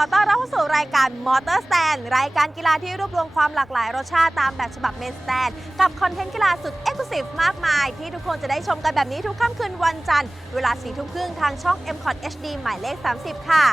ขอต้อนรับเข้าสู่รายการมอเตอร์สแตนรายการกีฬาที่รวบรวมความหลากหลายรสชาติตามแบบฉบับเมสสเตนกับคอนเทนต์กีฬาสุดเอ็กซ์ clusiv ์มากมาย ที่ทุกคนจะได้ชมกันแบบนี้ทุกค่ำคืนวันจันทร์ เวลาสี่ทุ่มครึ่งทางช่อง m c o t HD หมายเลข 30 ค่ะ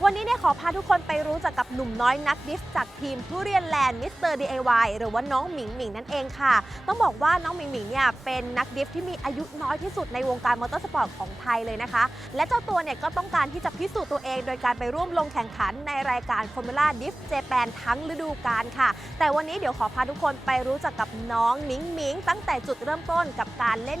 วันนี้เนี่ยขอพาทุกคนไปรู้จักกับหนุ่มน้อยนักดิฟจากทีมทุเรียนแลนด์มิสเตอร์ DIY หรือว่าน้องหมิงหมิงนั่นเองค่ะ ต้องบอกว่าน้องหมิงหมิงเนี่ยเป็นนักดิฟที่มีอายุน้อยที่สุดในวงการมอเตอร์สปอร์ตของไทยเลยนะคะ และเจ้าตัวเนี่ยก็ต้องการที่จะพิสูจน์ตัวเอง โดยการไปร่วมลงแข่งขันในรายการ Formula Drift Japan ทั้งฤดูกาลค่ะ แต่วันนี้เดี๋ยวขอพาทุกคนไปรู้จักกับน้องหมิงหมิงตั้งแต่จุดเริ่มต้นกับการเล่น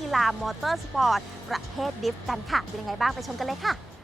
กีฬามอเตอร์สปอร์ตประเภทดิฟกันค่ะ เป็นยังไงบ้างไปชมกันเลยค่ะ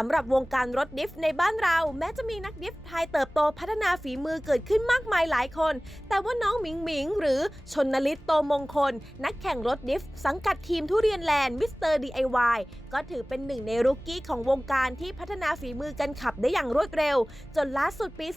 สำหรับวงการรถดิฟในบ้านเรา แม้จะมีนักดิฟไทยเติบโตพัฒนาฝีมือเกิดขึ้นมากมายหลายคน แต่ว่าน้องหมิงหมิง หรือชนลิตโตมงคล นักแข่งรถดิฟสังกัดทีมทุเรียนแลนด์มิสเตอร์ DIY ก็ถือเป็นหนึ่งในรุกกี้ของวงการที่พัฒนาฝีมือกันขับได้อย่างรวดเร็ว จนล่าสุดปี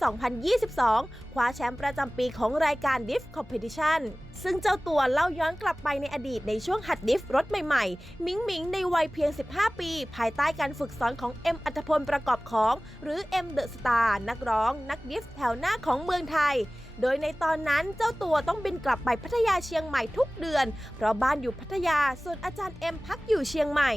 2022 คว้าแชมป์ประจำปีของรายการดิฟคอมเพติชันซึ่งเจ้าตัวเล่าย้อนกลับไปในอดีตในช่วงหัดดิฟรถใหม่ๆมิงหมิงในวัยเพียง 15 ปี ภายใต้การฝึกสอนของอ็มอัตพลประกอบของ หรือเอ็มเดอะสตาร์นักร้อง นักดิฟแถวหน้าของเมืองไทย โดยในตอนนั้นเจ้าตัวต้องบินกลับไปพัทยาเชียงใหม่ทุกเดือน เพราะบ้านอยู่พัทยาส่วนอาจารย์เอ็มพักอยู่เชียงใหม่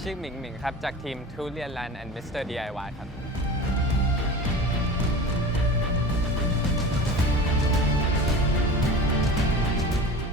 ชื่อหมิงหมิงครับ จากทีมทุเรียนแลนด์แอนด์มิสเตอร์ DIY ครับ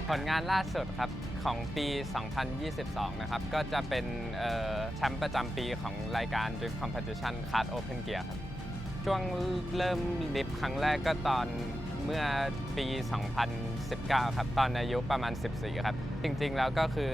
ผลงานล่าสุดครับ ของปี 2022 นะครับ ก็จะเป็นแชมป์ประจำปีของรายการ Drift Competition Card Open Gear ครับ ช่วงเริ่มดิฟครั้งแรกก็ตอนเมื่อปี 2019 ครับ ตอนอายุประมาณ 14 ครับ จริงๆ แล้วก็คือ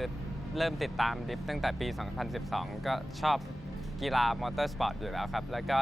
เริ่มติดตามดิฟตั้งแต่ปี 2012 ก็ชอบกีฬามอเตอร์สปอร์ตอยู่แล้วครับ แล้วก็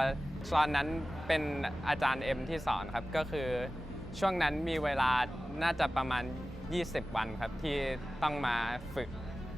ตอนนั้นเป็นอาจารย์เอ็มที่สอนครับ ก็คือช่วงนั้นมีเวลาน่าจะประมาณ 20 วันครับที่ต้องมาฝึก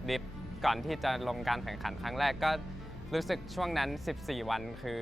ดิฟก่อนที่จะลงการแข่งขันครั้งแรกก็รู้สึกช่วงนั้น 14 วันคือ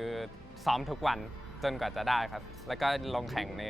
ซ้อมทุกวันจนกว่าจะได้ครับ แล้วก็ลงแข่งใน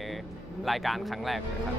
รายการครั้งแรกเลยครับ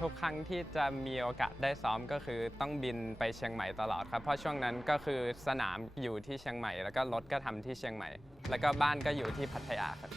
ทุกครั้งที่จะมีโอกาสได้ซ้อมก็คือต้องบินไปเชียงใหม่ตลอดครับ เพราะช่วงนั้นก็คือสนามอยู่ที่เชียงใหม่ แล้วก็รถก็ทำที่เชียงใหม่ แล้วก็บ้านก็อยู่ที่พัทยาครับ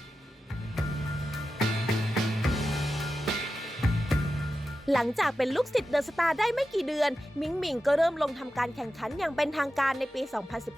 หลังจากเป็นลูกศิษย์เดอะสตาร์ได้ไม่กี่เดือน มิงมิงก็เริ่มลงทำการแข่งขันอย่างเป็นทางการในปี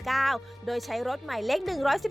2019 โดยใช้รถหมายเลข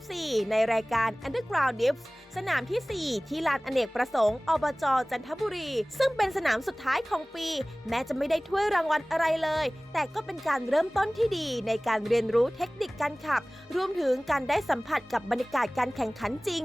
114 ในรายการ Underground Dips สนามที่ 4 ที่ลานอเนกประสงค์ อบจ จันทบุรี ซึ่งเป็นสนามสุดท้ายของปี แม้จะไม่ได้ถ้วยรางวัลอะไรเลย แต่ก็เป็นการเริ่มต้นที่ดีในการเรียนรู้เทคนิคการขับ รวมถึงการได้สัมผัสกับบรรยากาศการแข่งขันจริง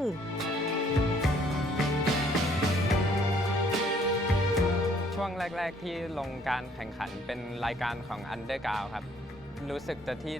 งแรก ๆ ที่ลงการแข่งขันเป็นรายการของ Underground ครับ รู้สึกจะที่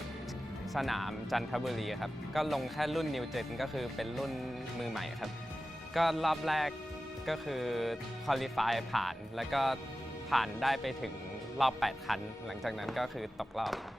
สนามจันทบุรีครับ ก็ลงแค่รุ่นนิวเจนก็คือเป็นรุ่นมือใหม่ครับ ก็รอบแรกก็คือคุริฟายผ่าน แล้วก็ผ่านได้ไปถึงรอบ 8 คัน หลังจากนั้นก็คือตกรอบครับ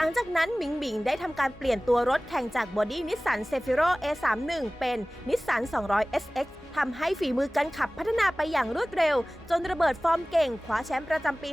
หลังจากนั้นหมิงหมิงได้ทำการเปลี่ยนตัวรถแข่งจากบอดี้นิสสันเซฟิโร A31 เป็นนิสสัน200 SX ทำให้ฝีมือการขับพัฒนาไปอย่างรวดเร็ว จนระเบิดฟอร์มเก่งคว้าแชมป์ประจำปี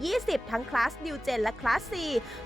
2020 ทั้งคลาสนิวเจนและคลาส C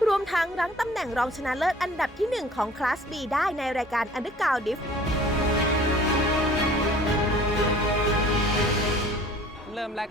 รวมทั้งรั้งตำแหน่งรองชนะเลิศอันดับที่ 1 ของคลาส B ได้ในรายการ Underground Diff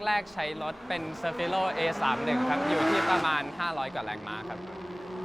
แรก ๆ ใช้รถเป็น c e r f i l o A31 ครับ อยู่ที่ประมาณ 500 กว่าแรงม้าครับ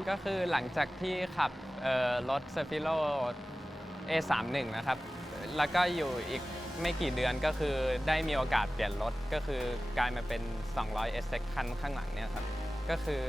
ก็คือหลังจากที่ขับเอ่อรถ c e r f i l o A31 นะครับ แล้วก็อยู่อีกไม่กี่เดือนก็คือได้มีโอกาสเปลี่ยนรถก็คือกลายมาเป็น 200 SX คันข้างหลังเนี่ยครับ ก็คือ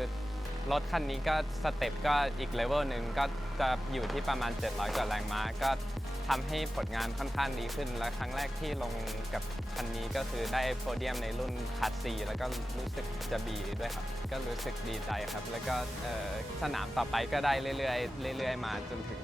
รถคันนี้ก็สเต็ปก็อีกเลเวลหนึ่งก็จะอยู่ที่ประมาณ 700กว่าแรงม้า ก็ทำให้ผลงานค่อนข้างดีขึ้น และครั้งแรกที่ลงกับคันนี้ก็คือได้โพเดียมในรุ่นคัสซีแล้วก็รู้สึกจะบีด้วยครับ ก็รู้สึกดีใจครับ แล้วก็สนามต่อไปก็ได้เรื่อยๆเรื่อยๆ มาจนถึง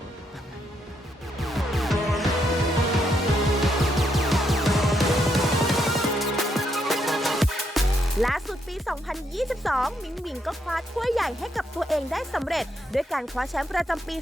ล่าสุดปี 2022 มิงมิงก็คว้าถ้วยใหญ่ให้กับตัวเองได้สำเร็จ ด้วยการคว้าแชมป์ประจำปี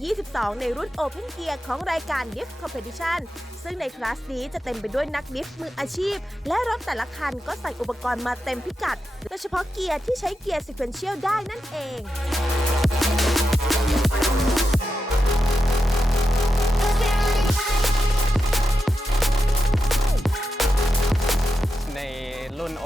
2022 ในรุ่น Open Gear ของรายการ Drift Competition ซึ่งในคลาสนี้จะเต็มไปด้วยนักดิฟต์มืออาชีพ และรถแต่ละคันก็ใส่อุปกรณ์มาเต็มพิกัด โดยเฉพาะเกียร์ที่ใช้เกียร์ sequential ได้นั่นเอง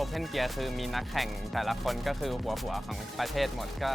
Open Gear คือมีนักแข่งแต่ละคนก็คือหัวหัวของประเทศหมดก็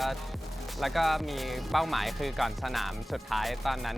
แล้วก็มีเป้าหมายคือก่อนสนามสุดท้ายตอนนั้น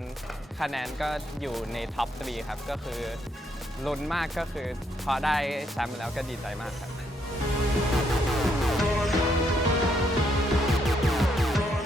คะแนนก็อยู่ในท็อป3ครับ ก็คือลุ้นมากก็คือพอได้แชมป์แล้วก็ดีใจมากครับ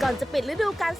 ก่อนจะปิดฤดูกาล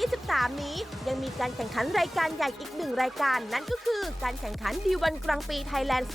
2023 นี้ ยังมีการแข่งขันรายการใหญ่อีกหนึ่งรายการ นั่นก็คือการแข่งขันดีวันกลางปีไทยแลนด์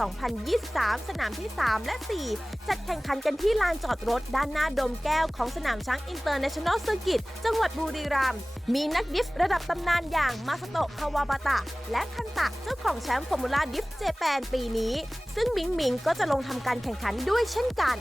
2023 สนามที่ 3 และ 4 จัดแข่งขันกันที่ลานจอดรถด้านหน้าโดมแก้วของสนามช้างอินเตอร์เนชั่นแนลเซอร์กิตจังหวัดบุรีรัมย์มีนักดิฟระดับตำนานอย่างมาสโตะคาวาบาตะ และคันตะเจ้าของแชมป์ฟอร์มูล่าดิฟเจแปนปีนี้ ซึ่งมิงมิงก็จะลงทำการแข่งขันด้วยเช่นกัน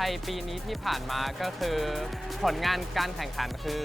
ทยปีนี้ที่ผ่านมาก็คือผลงานการแข่งขันคือ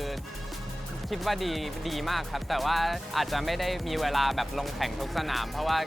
คิดว่าดีดีมากครับ แต่ว่าอาจจะไม่ได้มีเวลาแบบลงแข่งทุกสนาม เพราะว่า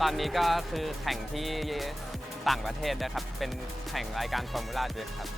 ตอนนี้ก็คือแข่งที่ต่างประเทศนะครับ เป็นแข่งรายการฟอร์มูล่าดริฟครับ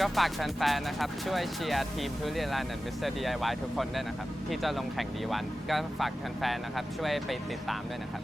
ก็ฝากแฟนๆนะครับ ช่วยเชียร์ทีมทุเรียนแลนด์มิสเตอร์ดีไอวทุกคนด้วยนะครับ ที่จะลงแข่งดีวัน ก็ฝากแฟนๆนะครับ ช่วยไปติดตามด้วยนะครับ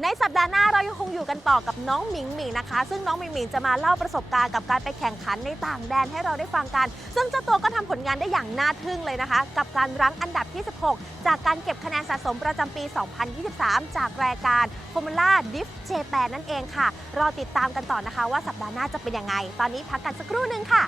ในสัปดาห์หน้าเรายังคงอยู่กันต่อกับน้องหมิงหมิงนะคะ ซึ่งน้องหมิงหมิงจะมาเล่าประสบการณ์กับการไปแข่งขันในต่างแดนให้เราได้ฟังกัน ซึ่งเจ้าตัวก็ทำผลงานได้อย่างน่าทึ่งเลยนะคะ กับการรั้งอันดับที่ 16 จากการเก็บคะแนนสะสมประจำปี 2023 จากรายการ Formula Drift Japan นั่นเองค่ะ รอติดตามกันต่อนะคะว่าสัปดาห์หน้าจะเป็นยังไง ตอนนี้พักกันสักครู่หนึ่งค่ะ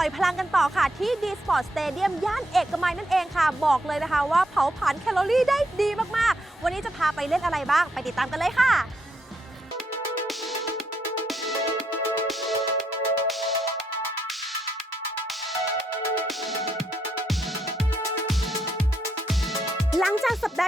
ล่อยพลังกันต่อค่ะ ที่ D Sport Stadium ย่านเอกมัยนั่นเองค่ะ บอกเลยนะคะว่าเผาผลาญแคลอรี่ได้ดีมากๆ วันนี้จะพาไปเล่นอะไรบ้าง ไปติดตามกันเลยค่ะ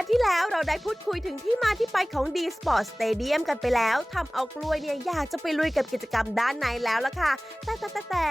ห์ที่แล้วเราได้พูดคุยถึงที่มาที่ไปของ D Sport Stadium กันไปแล้วทำเอากล้วยเนี่ยอยากจะไปลุยกับกิจกรรมด้านในแล้วล่ะค่ะแต่แต่แต่แต่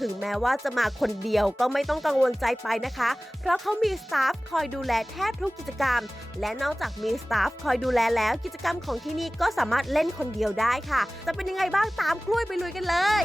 ถึงแม้ว่าจะมาคนเดียวก็ไม่ต้องกังวลใจไปนะคะ เพราะเขามีสตาฟคอยดูแลแทบทุกกิจกรรม และนอกจากมีสตาฟคอยดูแลแล้วกิจกรรมของที่นี่ก็สามารถเล่นคนเดียวได้ค่ะ จะเป็นยังไงบ้างตามกล้วยไปลุยกันเลย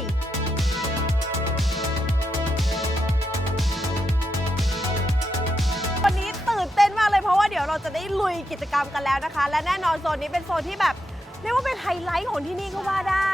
ลุยกิจกรรมกันแล้วนะคะ และแน่นอนโซนนี้เป็นโซนที่แบบเรียกว่าเป็นไฮไลท์ของที่นี่ก็ว่าได้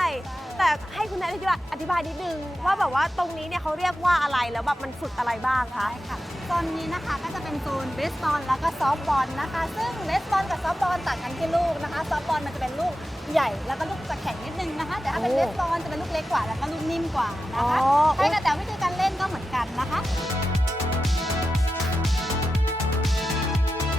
แต่ให้คุณแนทอธิบายอธิบายนิดนึง ว่าแบบว่าตรงนี้เนี่ยเขาเรียกว่าอะไรแล้วแบบมันฝึกอะไรบ้างคะใช่ค่ะโซนนี้นะคะก็จะเป็นโซนเบสบอลแล้วก็ซอฟต์บอลนะคะ ซึ่งเบสบอลกับซอฟต์บอลต่างกันที่ลูกนะคะซอฟต์บอลมันจะเป็นลูกใหญ่แล้วก็ลูกจะแข็งนิดนึงนะคะ แต่ถ้าเป็นโอ้เบสบอลจะเป็นลูกเล็กกว่าแล้วก็ลูกนิ่มกว่านะคะอ๋อใช่ค่ะแต่วิธีการเล่นก็เหมือนกันนะคะ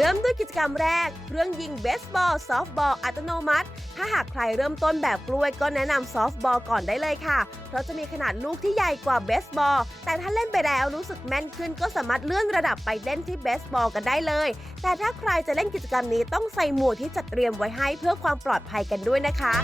เริ่มด้วยกิจกรรมแรกเครื่องยิงเบสบอล ซอฟบอล อัตโนมัติ ถ้าหากใครเริ่มต้นแบบกล้วยก็แนะนำซอฟบอลก่อนได้เลยค่ะ เพราะจะมีขนาดลูกที่ใหญ่กว่าเบสบอล แต่ถ้าเล่นไปแล้วรู้สึกแม่นขึ้นก็สามารถเลื่อนระดับไปเล่นที่เบสบอลกันได้เลย แต่ถ้าใครจะเล่นกิจกรรมนี้ต้องใส่หมวกที่จัดเตรียมไว้ให้เพื่อความปลอดภัยกันด้วยนะคะ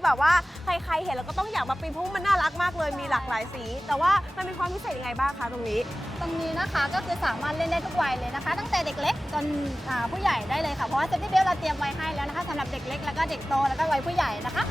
คือแบบว่าใครๆเห็นแล้วก็ต้องอยากมาปีนเพราะว่ามันน่ารักมากเลยมีหลากหลายสี แต่ว่ามันมีความพิเศษยังไงบ้างคะตรงนี้ ตรงนี้นะคะก็คือสามารถเล่นได้ทุกวัยเลยนะคะ ตั้งแต่เด็กเล็กจนอ่าผู้ใหญ่ได้เลยค่ะเพราะว่าเซฟตี้เบลเราเตรียมไว้ให้แล้วนะคะสำหรับเด็กเล็กแล้วก็เด็กโตแล้วก็วัยผู้ใหญ่นะคะ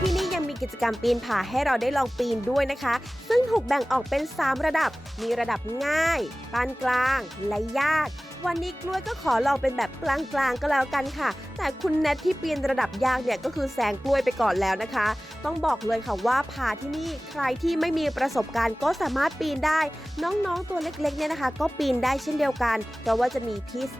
ที่นี่ยังมีกิจกรรมปีนผาให้เราได้ลองปีนด้วยนะคะ ซึ่งถูกแบ่งออกเป็น 3 ระดับ มีระดับง่าย ปานกลาง และยาก วันนี้กล้วยก็ขอลองเป็นแบบกลางๆก็แล้วกันค่ะ แต่คุณแนทที่ปีนระดับยากเนี่ยก็คือแซงกล้วยไปก่อนแล้วนะคะ ต้องบอกเลยค่ะว่าผาที่นี่ใครที่ไม่มีประสบการณ์ก็สามารถปีนได้ น้องๆตัวเล็กๆเนี่ยนะคะ ก็ปีนได้เช่นเดียวกันเพราะว่าจะมีพี่ส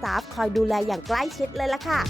ตาฟคอยดูแลอย่างใกล้ชิดเลยล่ะค่ะ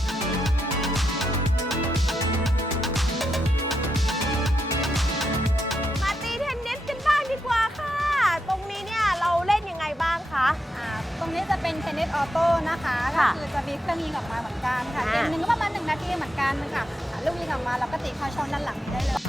นี้จะเป็นเทนนิสออโต้นะคะก็ค่ะคือจะมีเครื่องยิงออกมาเหมือนกันค่ะอ่า เกมหนึ่งก็ประมาณหนึ่งนาทีเหมือนกันค่ะอ่าลูกยิงออกมาเราก็ติเข้าช่องด้านหลังนี้ได้เลย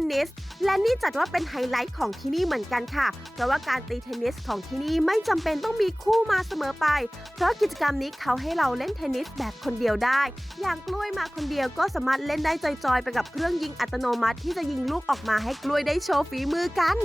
นนิส และนี่จัดว่าเป็นไฮไลท์ของที่นี่เหมือนกันค่ะ เพราะว่าการตีเทนนิสของที่นี่ไม่จำเป็นต้องมีคู่มาเสมอไป เพราะกิจกรรมนี้เขาให้เราเล่นเทนนิสแบบคนเดียวได้ อย่างกล้วยมาคนเดียวก็สามารถเล่นได้จอยๆ ไปกับเครื่องยิงอัตโนมัติที่จะยิงลูกออกมาให้กล้วยได้โชว์ฝีมือกัน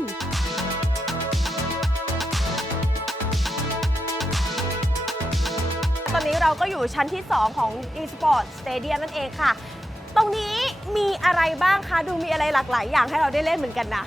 ตอนนี้เราก็อยู่ชั้นที่ 2 ของ eSport Stadium นั่นเองค่ะ ตรงนี้มีอะไรบ้างคะดูมีอะไรหลากหลายอย่างให้เราได้เล่นเหมือนกันนะ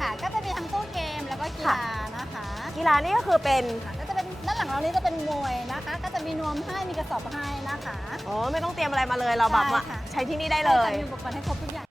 ค่ะ ก็จะมีทั้งตู้เกมแล้วก็กีฬานะคะกีฬานี่ก็คือเป็นค่ะก็จะเป็นด้านหลังเรานี้จะเป็นมวยนะคะ ก็จะมีนวมให้มีกระสอบให้นะคะ อ๋อไม่ต้องเตรียมอะไรมาเลยเราแบบว่าใช่ค่ะใช้ที่นี่ได้เลยใช่ค่ะมีอุปกรณ์ให้ครบทุกอย่าง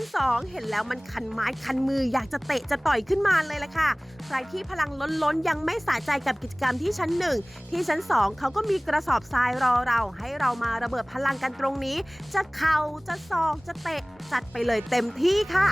นมาที่ชั้น2เห็นแล้วมันคันไม้คันมืออยากจะเตะจะต่อยขึ้นมาเลยละค่ะ ใครที่พลังล้นๆ ยังไม่สะใจกับกิจกรรมที่ชั้น1ที่ชั้น2เขาก็มีกระสอบทรายรอเรา ให้เรามาระเบิดพลังกันตรงนี้ จะเข่าจะศอกจะเตะจัดไปเลยเต็มที่ค่ะ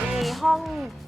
ในห้อง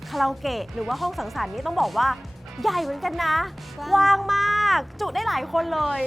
คาราโอเกะหรือว่าห้องสังสรรค์นี่ต้องบอกว่าใหญ่เหมือนกันนะ กว้างกว้างมาก จุได้หลายคนเลย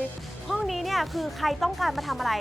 ห้องนี้เนี่ยคือใครต้องการมาทำอะไร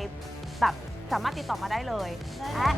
แบบสามารถติดต่อมาได้เลยได้เลยและ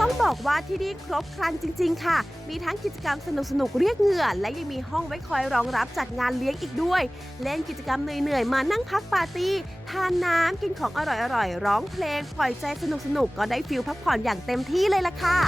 ต้องบอกว่าที่นี่ครบครันจริง ๆ ค่ะ มีทั้งกิจกรรมสนุกๆ เรียกเหงื่อ และยังมีห้องไว้คอยรองรับจัดงานเลี้ยงอีกด้วย เล่นกิจกรรมเหนื่อยๆ มานั่งพักปาร์ตี้ ทานน้ำกินของอร่อยๆ ร้องเพลง ปล่อยใจสนุกๆ ก็ได้ฟิลพักผ่อนอย่างเต็มที่เลยล่ะค่ะ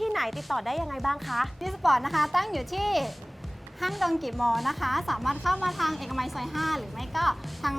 ที่ไหนติดต่อได้ยังไงบ้างคะที่สปอร์ตนะคะ ตั้งอยู่ที่ห้างดงกิมอนะคะ สามารถเข้ามาทางเอกมัยซอย 5 หรือไม่ก็ทาง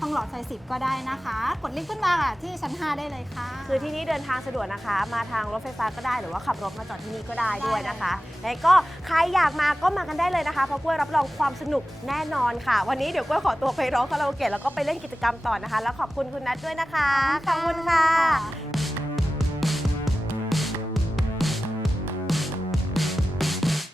ทองหล่อซอย 10 ก็ได้นะคะ กดลิฟต์ขึ้นมาค่ะที่ชั้น 5 ได้เลยค่ะ คือที่นี่เดินทางสะดวกนะคะ มาทางรถไฟฟ้าก็ได้หรือว่าขับรถมาจอดที่นี่ก็ได้ด้วยนะคะ แล้วก็ใครอยากมาก็มากันได้เลยนะคะ เพราะกล้วยรับรองความสนุกแน่นอนค่ะ วันนี้เดี๋ยวกล้วยขอตัวไปร้องคาราโอเกะแล้วก็ไปเล่นกิจกรรมต่อนะคะ แล้วขอบคุณคุณนัทด้วยนะคะ ขอบคุณค่ะ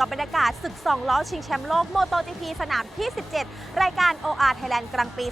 กับบรรยากาศศึก 2 ล้อชิงแชมป์โลก MotoGP สนามที่ 17 รายการ OR Thailand กลางปี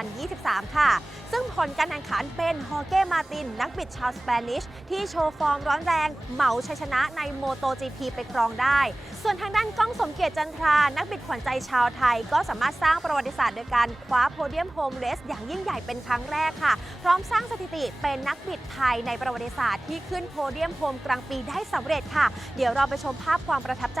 2023 ค่ะ ซึ่งผลการแข่งขันเป็นฮอเก้มาติน นักบิดชาวสเปนิช ที่โชว์ฟอร์มร้อนแรง เหมาชัยชนะใน MotoGP ไปครองได้ ส่วนทางด้านก้องสมเกียรติจันทรา นักบิดขวัญใจชาวไทย ก็สามารถสร้างประวัติศาสตร์โดยการคว้าโพเดียมโฮมเรสอย่างยิ่งใหญ่เป็นครั้งแรกค่ะ พร้อมสร้างสถิติเป็นนักบิดไทยในประวัติศาสตร์ที่ขึ้นโพเดียมโฮมกลางปีได้สำเร็จค่ะ เดี๋ยวเราไปชมภาพความประทับใจ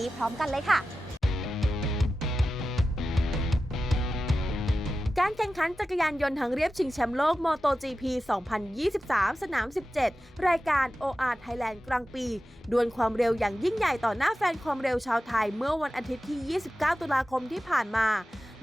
นี้พร้อมกันเลยค่ะการแข่งขันจักรยานยนต์ทางเรียบชิงแชมป์โลก MotoGP 2023 สนาม 17 รายการ OR Thailand กลางปี ดวลความเร็วอย่างยิ่งใหญ่ต่อหน้าแฟนความเร็วชาวไทยเมื่อวันอาทิตย์ที่ 29 ตุลาคมที่ผ่านมา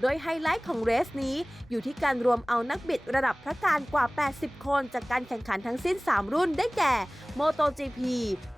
โดยไฮไลท์ของเรสนี้ อยู่ที่การรวมเอานักบิดระดับพระการกว่า 80 คน จากการแข่งขันทั้งสิ้น 3 รุ่นได้แก่ MotoGP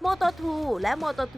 Moto2 และ Moto3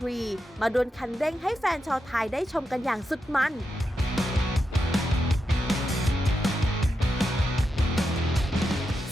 มาดวลคันเร่งให้แฟนชาวไทยได้ชมกันอย่างสุดมัน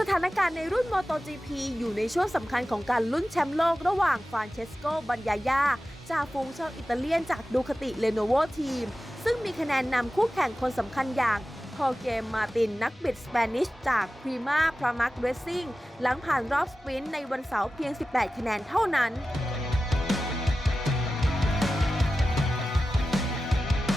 สถานการณ์ในรุ่น MotoGP อยู่ในช่วงสำคัญของการลุ้นแชมป์โลกระหว่างฟรานเชสโก บัญญายาจ่าฝูงชาวอิตาเลียนจากดูคติเลโนโวทีม ซึ่งมีคะแนนนำคู่แข่งคนสำคัญอย่างพอเกมมาตินนักบิดสเปนิชจากพรีมาพรามักเรซซิ่งหลังผ่านรอบสปรินต์ในวันเสาร์เพียง 18 คะแนนเท่านั้น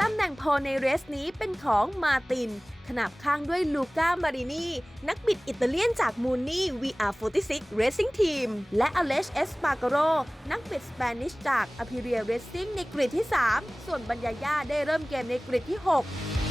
ตำแหน่งโพลในเรสนี้เป็นของมาติน ขนาบข้างด้วยลูก้ามารินีนักบิดอิตาเลียนจากมูนี่ VR46 Racing Team และอเลชเอสปาโกโรนักบิดสเปนิชจากอพิเรียเรซิ่งในกริดที่ 3 ส่วนบรรยาย่าได้เริ่มเกมในกริดที่ 6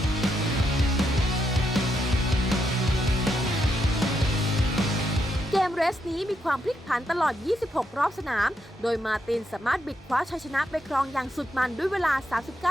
เรสนี้มีความพลิกผันตลอด 26 รอบสนาม โดยมาตินสามารถบิดคว้าชัยชนะไปครองอย่างสุดมันด้วยเวลา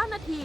39 นาที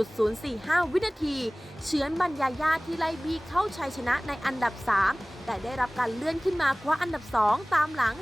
40.045 วินาที เฉือนบรรยายาที่ไล่บีเข้าชัยชนะในอันดับ 3 แต่ได้รับการเลื่อนขึ้นมาคว้าอันดับ 2 ตามหลัง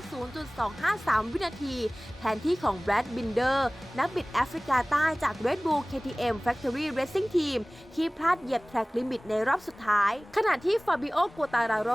0.253 วินาที แทนที่ของแบรดบินเดอร์ นักบิดแอฟริกาใต้จาก Red Bull KTM Factory Racing Team ที่พลาดเหยียบแทร็กลิมิตในรอบสุดท้าย ขณะที่ฟาบิโอกัวตาราโร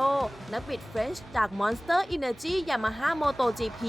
นักบิดเฟรนช์จาก Monster Energy Yamaha MotoGP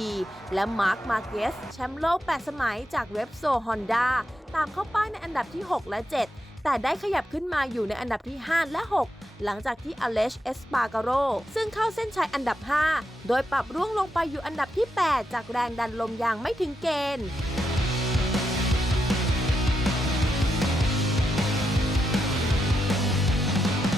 และมาร์คมาเกสแชมป์โลก 8 สมัยจาก Repsol Honda ตามเข้าป้ายในอันดับที่ 6 และ 7 แต่ได้ขยับขึ้นมาอยู่ในอันดับที่ 5 และ 6 หลังจากที่อเลชเอสปาการโรซึ่งเข้าเส้นชัยอันดับ 5 โดยปรับร่วงลงไปอยู่อันดับที่ 8 จากแรงดันลมยางไม่ถึงเกณฑ์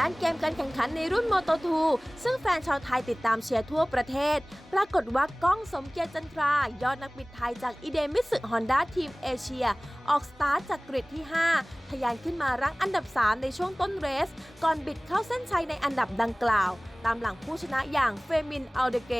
ด้านเกมการแข่งขันในรุ่นโมโตทูซึ่งแฟนชาวไทยติดตามเชียร์ทั่วประเทศ ปรากฏว่าก้องสมเกียรติจันทรา ยอดนักบิดไทยจากอีเดมิสึฮอนด้าทีมเอเชีย ออกสตาร์ทจากกริดที่ 5 ทะยานขึ้นมารั้งอันดับ 3 ในช่วงต้นเรส ก่อนบิดเข้าเส้นชัยในอันดับดังกล่าว ตามหลังผู้ชนะอย่างเฟมินอัลเดเก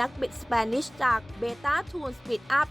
นักบิดสเปนิชจากเบต้าทูนสปีดอัพ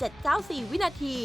9.794 วินาที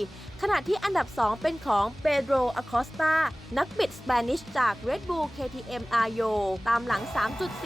ขณะที่อันดับ 2 เป็นของเปโดรอคอสตา นักบิดสเปนิชจาก Red Bull KTM a y o ตามหลัง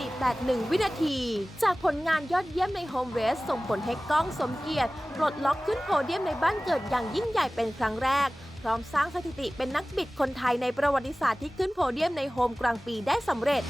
3.481 วินาที จากผลงานยอดเยี่ยมในโฮมเรสส่งผลให้ก้องสมเกียรติปลดล็อกขึ้นโพเดียมในบ้านเกิดอย่างยิ่งใหญ่เป็นครั้งแรกพร้อมสร้างสถิติเป็นนักบิดคนไทยในประวัติศาสตร์ที่ขึ้นโพเดียมในโฮมกลางปีได้สำเร็จ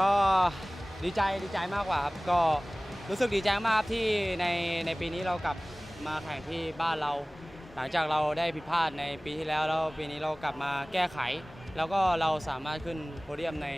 ก็ดีใจดีใจมากกว่าครับ ก็รู้สึกดีใจมากที่ในในปีนี้เรากลับมาแข่งที่บ้านเรา หลังจากเราได้ผิดพลาดในปีที่แล้วแล้วปีนี้เรากลับมาแก้ไข แล้วก็เราสามารถขึ้นโพเดียมใน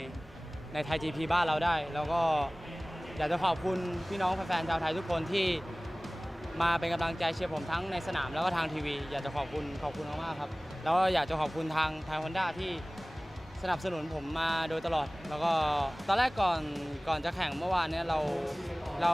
ในไทยจีพีบ้านเราได้ แล้วก็อยากจะขอบคุณพี่น้องแฟนๆชาวไทยทุกคนที่มาเป็นกำลังใจเชียร์ผมทั้งในสนามแล้วก็ทางทีวี อยากจะขอบคุณขอบคุณมากๆครับ แล้วก็อยากจะขอบคุณทางไทยฮอนด้าที่ สนับสนุนผมมาโดยตลอด แล้วก็ตอนแรกก่อนก่อนจะแข่งเมื่อวานเนี้ยเราเรา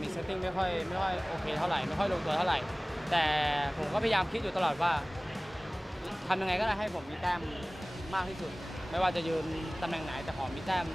มีเซตติ้งไม่ค่อยไม่ค่อยโอเคเท่าไหร่ไม่ค่อยลงตัวเท่าไหร่ แต่ผมก็พยายามคิดอยู่ตลอดว่าทำยังไงก็ได้ให้ผมมีแต้มมากที่สุด ไม่ว่าจะยืนตำแหน่งไหนแต่ขอมีแต้ม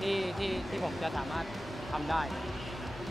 ที่ที่ที่ผมจะสามารถทำได้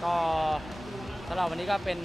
ก็สำหรับวันนี้ก็เป็น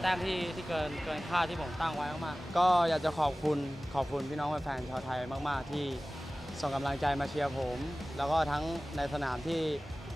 แต้มที่ที่เกินเกินคาดที่ผมตั้งไว้มากๆก็อยากจะขอบคุณขอบคุณพี่น้องแฟนชาวไทยมาก ๆ ที่ ส่งกำลังใจมาเชียร์ผม แล้วก็ทั้งในสนามที่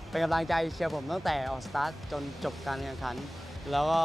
เป็นกำลังใจเชียร์ผมตั้งแต่ออกสตาร์ทจนจบการแข่งขัน แล้วก็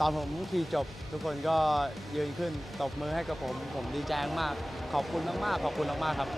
ตอนผมขี่จบ ทุกคนก็ยืนขึ้นตบมือให้กับผม ผมดีใจมาก ขอบคุณมากๆขอบคุณมากๆครับ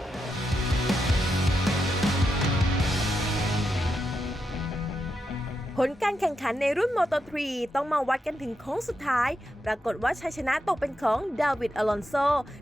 ลการแข่งขันในรุ่น Moto3 ต้องมาวัดกันถึงโค้งสุดท้าย ปรากฏว่าชัยชนะตกเป็นของดาวิดอลอนโซ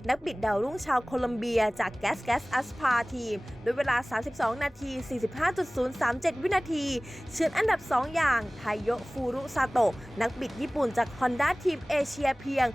นักบิดดาวรุ่งชาวโคลอมเบียจาก g a s g a s a s p a ทีมด้วยเวลา 32 นาที 45.037 วินาทีเฉือนอันดับ 2 อย่างไทโยฟูรุซาโตะนักบิดญี่ปุ่นจาก Honda ทีมเอเชียเพียง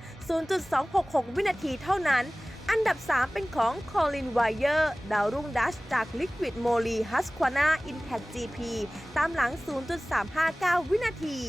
0.266 วินาทีเท่านั้น อันดับ 3 เป็นของคอลินไวเยอร์ดาวรุ่งดัชจาก Liquid m o l y h u s q u a n a Impact GP ตามหลัง 0.359 วินาที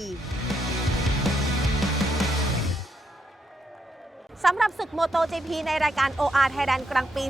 สำหรับศึก MotoGP ในรายการ OR Thailand กลางปี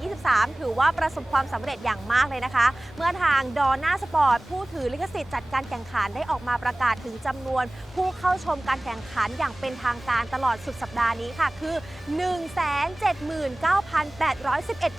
2023 ถือว่าประสบความสำเร็จอย่างมากเลยนะคะ เมื่อทางดอน่าสปอร์ตผู้ถือลิขสิทธิ์จัดการแข่งขันได้ออกมาประกาศถึงจำนวน ผู้เข้าชมการแข่งขันอย่างเป็นทางการตลอดสุดสัปดาห์นี้ค่ะ คือ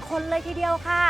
179,811 คนเลยทีเดียวค่ะ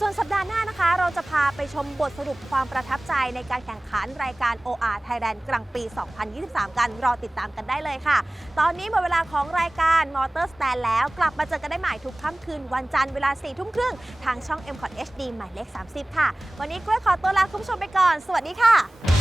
ส่วนสัปดาห์หน้านะคะ เราจะพาไปชมบทสรุปความประทับใจในการแข่งขันรายการ OR Thailand กลางปี 2023 กันรอติดตามกันได้เลยค่ะ ตอนนี้หมดเวลาของรายการ Motor Stand แล้วกลับมาเจอกันได้ใหม่ทุกค่ำคืนวันจันทร์เวลา 4 ทุ่มครึ่งทางช่อง m c o t HD หมายเลข 30 ค่ะ วันนี้กล้วยขอตัวลาคุณผู้ชมไปก่อน สวัสดีค่ะ